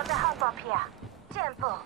Got a Hop-Up here. Temple.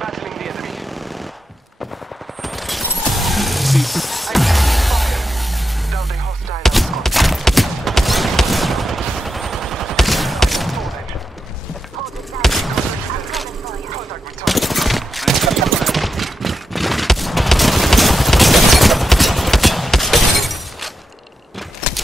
Battling the enemy. See, I taking fire. Downed a hostile outside. Hold it tight. I'm coming for you. Contact returned. I see you fire.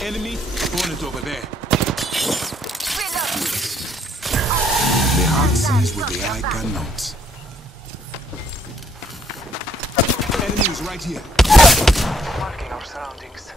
Enemy opponent over there. Sees what the eye cannot. Enemy is right here. Marking our surroundings.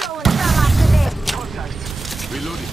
Throwing some after this. Contact. Reloading.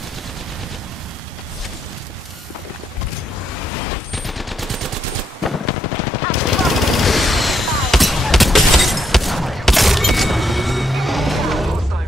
Hostile.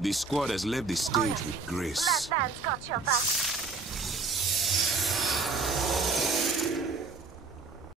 The squad has left the stage with Last grace. man's got your back.